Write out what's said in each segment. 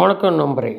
வணக்கம் நம்பரே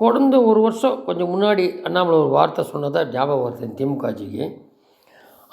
கடந்த ஒரு வருஷம் கொஞ்சம் முன்னாடி அண்ணாமலை ஒரு வார்த்தை சொன்னதாக ஞாபகம் வருது திமுகஜிக்கு.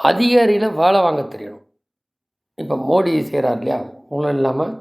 அதிகாரியில் வேலை வாங்க தெரியணும். இப்போ மோடி செய்கிறார் இல்லையா? ஊழல் இல்லாமல்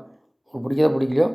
உங்களுக்கு பிடிக்கதா பிடிக்கலையோ?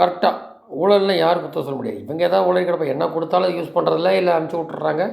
கரெக்டாக ஊழல்லாம் யார் குத்தம் சொல்ல முடியாது. இவங்க ஏதாவது ஊழல் கிடப்ப என்ன கொடுத்தாலும் யூஸ் பண்ணுறதில்ல இல்லை அனுப்பிச்சி விட்டுறாங்க.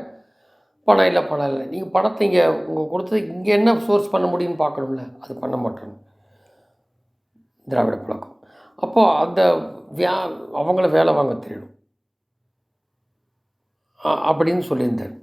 பணம் இல்லை பணம் இல்லை. நீங்கள் பணத்தை இங்கே உங்கள் கொடுத்தது இங்கே என்ன சோர்ஸ் பண்ண முடியும்னு பார்க்கணும்ல? அது பண்ண மாட்டேன் திராவிட பழக்கம். அப்போது அந்த வியா அவங்கள வேலை வாங்க தெரியணும் அப்படின்னு சொல்லியிருந்தார்.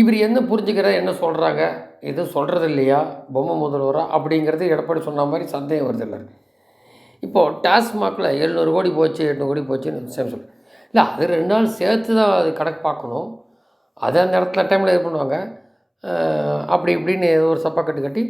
இவர் என்ன புரிஞ்சுக்கிறார் என்ன சொல்கிறாங்க எதுவும் சொல்கிறது இல்லையா பொம்மை முதல்வரா அப்படிங்கிறது எடப்பாடி சொன்ன மாதிரி சந்தேகம் வருது இல்லை இப்போது டாஸ்மாகில் எழுநூறு கோடி போச்சு எட்நூறு கோடி போச்சுன்னு சேம் சொல்லு இல்லை அது ரெண்டு நாள் சேர்த்து தான் அது கணக்கு பார்க்கணும். அதை அந்த இடத்துல டைமில் இது பண்ணுவாங்க. அப்படி இப்படின்னு ஏதோ ஒரு சப்பாக்கட்டு கட்டி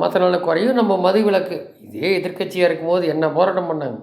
மற்ற நாளில் குறையும். நம்ம மது விலக்கு இதே எதிர்க்கட்சியாக இருக்கும்போது என்ன போராட்டம் பண்ணாங்க?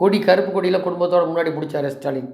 கொடி கருப்பு கொடியில் குடும்பத்தோட முன்னாடி பிடிச்சாரு ஸ்டாலின்.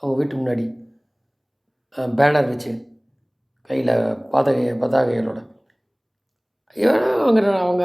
அவங்க வீட்டு முன்னாடி. பேனர் வச்சு. கையில் பதகை பதாகைகளோட. ஏன்னா அவங்க அவங்க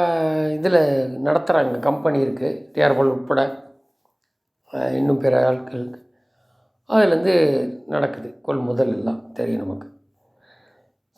இதில் நடத்துகிறாங்க கம்பெனி இருக்குது டிஆர்போல் உட்பட. இன்னும் பிற ஆட்கள் அதுலேருந்து நடக்குது. கொள்முதல் எல்லாம் தெரியும் நமக்கு.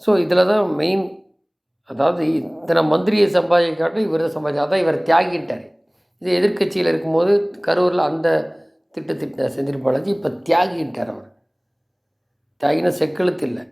ஸோ இதில் தான் மெயின் அதாவது இத்தனை மந்திரியை சம்பாதிக்காட்டும் இவர் சம்பாதிச்சு அதான் இவர் தியாகிட்டார் இது எதிர்க்கட்சியில் இருக்கும்போது கரூரில் அந்த திட்டு திட்ட செந்தில் பாலாஜி இப்போ தியாகிட்டார் அவர். தியாகின செக்கெழுத்து இல்லை.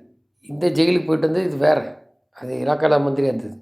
இந்த ஜெயிலுக்கு போயிட்டு வந்து இது வேறு. அது இலாக்கால மந்திரியாக இருந்தது.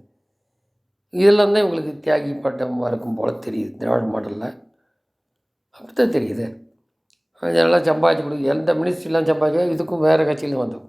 இதெல்லாம் தான் இவங்களுக்கு தியாகி பட்டம் இருக்கும் போல் தெரியுது. திராவிட மாடலில். அப்படி தான் தெரியுது. அதெல்லாம் சம்பாதிச்சு கொடுக்கு எந்த மினிஸ்ட்ரிலாம் சம்பாதிச்சா இதுக்கும் வேறு கட்சியில் வந்தோம்.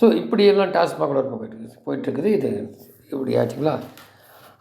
ஸோ இப்படியெல்லாம் டாஸ்மாகில் ஒரு போயிட்டு இருக்குது. போயிட்டுருக்குது இது இப்படி ஆச்சுங்களா?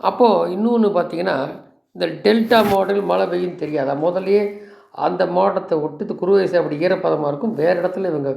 அப்போது இன்னொன்று பார்த்தீங்கன்னா இந்த டெல்டா மாடல் மழை பெய்யும் தெரியாதா? முதல்லையே அந்த மாவட்டத்தை விட்டு குருவயசு அப்படி ஈரப்பதமாக இருக்கும். வேறு இடத்துல இவங்க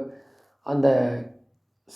அந்த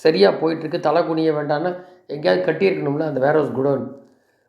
சரியாக போயிட்டுருக்கு. தலை குனிய வேண்டாம்னா எங்கேயாவது கட்டியிருக்கணும்ல? அந்த வேர் ஹவுஸ் குடோன்.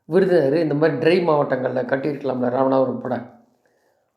விருதுநகர் இந்த மாதிரி ட்ரை மாவட்டங்களில் கட்டியிருக்கலாம்ல? ராமநாதபுரம் உட்பட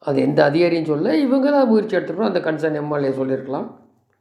அது எந்த அதிகாரியும் சொல்ல இவங்க தான் முயற்சி எடுத்துக்கணும். அந்த கன்சர்ன் எம்எல்ஏ சொல்லியிருக்கலாம்.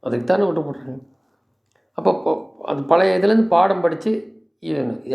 அதுக்கு தானே விட்டு போட்டுருங்க அப்போ அது பழைய இதுலேருந்து பாடம் படித்து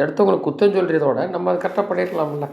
எடுத்தவங்களுக்கு குத்தம் சொல்கிறதோட நம்ம அதை கரெக்டாக பண்ணியிருக்கலாம்ல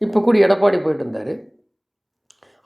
இப்போ கூட எடப்பாடி போயிட்டு இருந்தார்.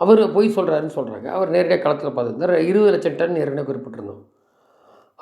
அவர் பொய் சொல்கிறாருன்னு சொல்கிறாங்க அவர் நேரடியாக களத்தில் பார்த்துருந்தார். இருபது லட்சம் டன் ஏற்கனவே குறிப்பிட்டிருந்தோம்.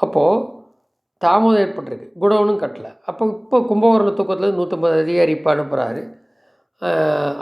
அப்போது தாமதம் ஏற்பட்டிருக்கு. குடோனும் கட்டலை. அப்போ இப்போ கும்பகோணம் தூக்கத்தில் நூற்றம்பது அதிகாரி இப்போ அனுப்புகிறாரு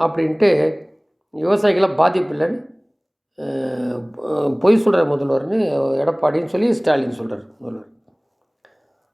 அப்படின்ட்டு விவசாயிகளை பாதிப்பு இல்லைன்னு பொய் சொல்கிற முதல்வர்னு எடப்பாடின்னு சொல்லி ஸ்டாலின் சொல்கிறார் முதல்வர்.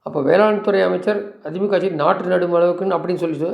அப்போ வேளாண் துறை அமைச்சர் அதிமுக ஆட்சி நாட்டு நடும் அளவுக்குன்னு அப்படின்னு சொல்லி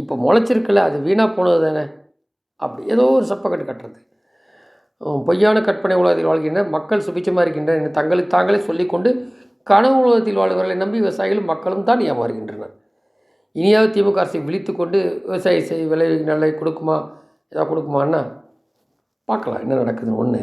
இப்போ முளைச்சிருக்கல அது வீணாக போனது தானே? அப்படி ஏதோ ஒரு சப்பக்கட்டு கட்டுறது. பொய்யான கற்பனை உலகத்தில் வாழ்கின்ற மக்கள் சுபிச்சமாக இருக்கின்ற என்று தங்களுக்கு தாங்களே சொல்லிக்கொண்டு கனவு உலகத்தில் வாழ்வர்களை நம்பி விவசாயிகளும் மக்களும் தான் ஏமாறுகின்றனர். இனியாவது திமுக அரசை விழித்து கொண்டு விவசாய செய் விலை நல்ல கொடுக்குமா ஏதாவது கொடுக்குமான்னா பார்க்கலாம் என்ன நடக்குதுன்னு ஒன்று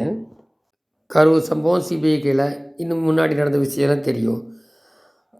கரூர் சம்பவம் சிபிஐ கையில் இன்னும் முன்னாடி நடந்த விஷயம்லாம் தெரியும்.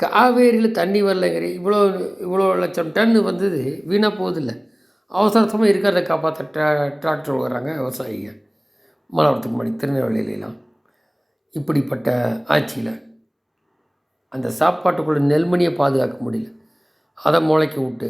காவேரியில் தண்ணி வரலைங்கிற இவ்வளோ இவ்வளோ லட்சம் டன் வந்தது வீணாக போகுதில்ல. அவசரமாக இருக்கிறத காப்பாற்ற ட்ரா டிராக்டர் வர்றாங்க விவசாயிங்க. மலவரத்துக்கு முன்னாடி திருநெல்வேலியிலாம் இப்படிப்பட்ட ஆட்சியில் அந்த சாப்பாட்டுக்குள்ள நெல்மணியை பாதுகாக்க முடியல. அதை முளைக்க விட்டு.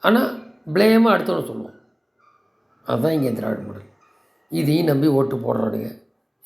ஆனால் ப்ளேமாக அடுத்தவனை சொல்லுவோம். அதுதான் இங்கே திராவிட மாடல். இதையும் நம்பி ஓட்டு போடுறானுங்க.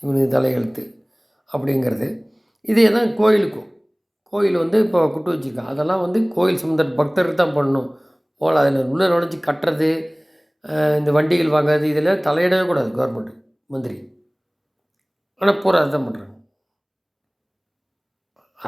இவனுக்கு தலையெழுத்து அப்படிங்கிறது. இதே தான் கோயிலுக்கும். கோயில் வந்து இப்போ குட்டு வச்சுருக்கோம் அதெல்லாம் வந்து கோயில் சம்மந்த பக்தருக்கு தான் பண்ணணும். போல் அதில் உள்ள நுழைஞ்சி கட்டுறது இந்த வண்டிகள் வாங்குறது இதில் தலையிடவே கூடாது கவர்மெண்ட் மந்திரி. ஆனால் பூரா அதுதான் பண்ணுறாங்க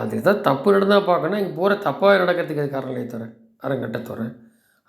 அதுதான் தப்பு நடந்தால் பார்க்கணும். இங்கே பூரா தப்பாக நடக்கிறதுக்கு அது காரணம் இல்லை தவிர அறங்கட்ட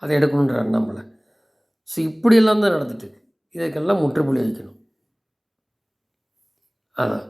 அதை எடுக்கணுன்ற அண்ணாமலை ஸோ இப்படியெல்லாம் தான் நடந்துட்டு இதுக்கெல்லாம் முற்றுப்புள்ளி வைக்கணும். அதான்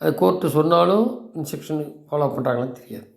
அது கோர்ட்டு சொன்னாலும் இன்ஸ்ட்ரக்ஷன் ஃபாலோ பண்ணுறாங்களான்னு தெரியாது.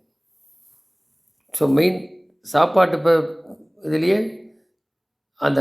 ஸோ மெயின் சாப்பாட்டு இப்போ இதுலேயே அந்த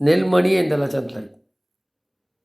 நெல்மணியே இந்த லட்சத்தில்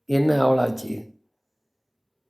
என்ன அவளாச்சு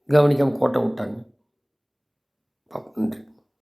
கவனிக்காமல் கோட்டை விட்டாங்க. பார்ப்போம் நன்றி.